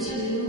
to